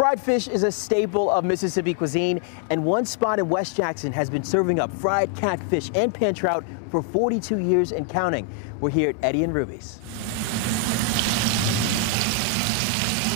Fried fish is a staple of Mississippi cuisine, and one spot in West Jackson has been serving up fried catfish and pan trout for 42 years and counting. We're here at Eddie and Rubye's.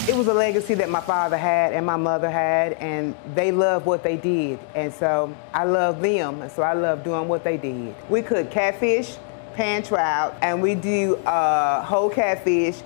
It was a legacy that my father had and my mother had, and they loved what they did. And so I love them, and so I love doing what they did. We cook catfish, pan trout, and we do uh, whole catfish,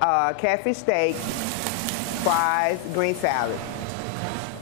uh, catfish steak, fries, green salad.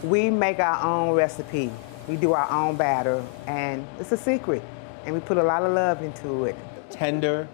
We make our own recipe. We do our own batter, and it's a secret. And we put a lot of love into it. Tender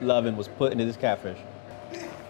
loving was put into this catfish.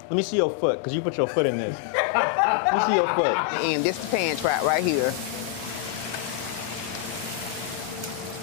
Let me see your foot, because you put your foot in this. Let me see your foot. And this is the pan trout right here.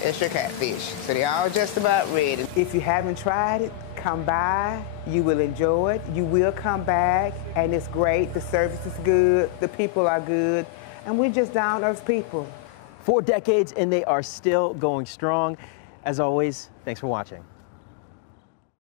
It's your catfish. So they're all just about ready. If you haven't tried it, come by. You will enjoy it. You will come back, and it's great. The service is good. The people are good. And we're just down earth people. Four decades, and they are still going strong. As always, thanks for watching.